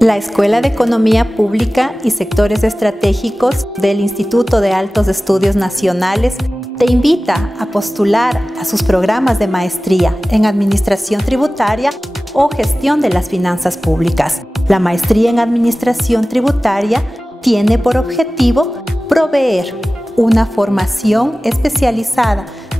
La Escuela de Economía Pública y Sectores Estratégicos del Instituto de Altos Estudios Nacionales te invita a postular a sus programas de maestría en Administración Tributaria o Gestión de las Finanzas Públicas. La maestría en Administración Tributaria tiene por objetivo proveer una formación especializada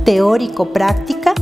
teórico-práctica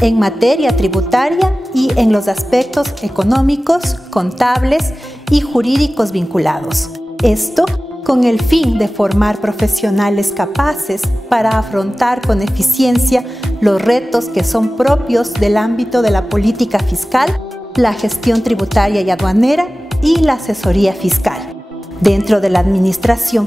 en materia tributaria y en los aspectos económicos, contables y jurídicos vinculados. Esto con el fin de formar profesionales capaces para afrontar con eficiencia los retos que son propios del ámbito de la política fiscal, la gestión tributaria y aduanera y la asesoría fiscal, dentro de la administración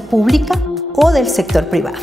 pública o del sector privado.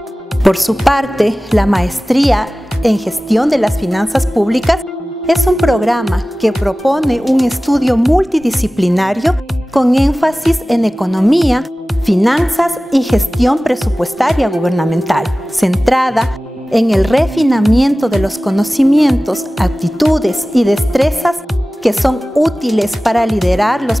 Por su parte, la maestría en gestión de las finanzas públicas es un programa que propone un estudio multidisciplinario con énfasis en economía, finanzas y gestión presupuestaria gubernamental, centrada en el refinamiento de los conocimientos, actitudes y destrezas que son útiles para liderar los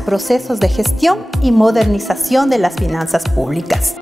procesos de gestión y modernización de las finanzas públicas.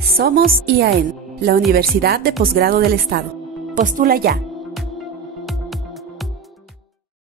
Somos IAEN, la Universidad de Posgrado del Estado. Postula ya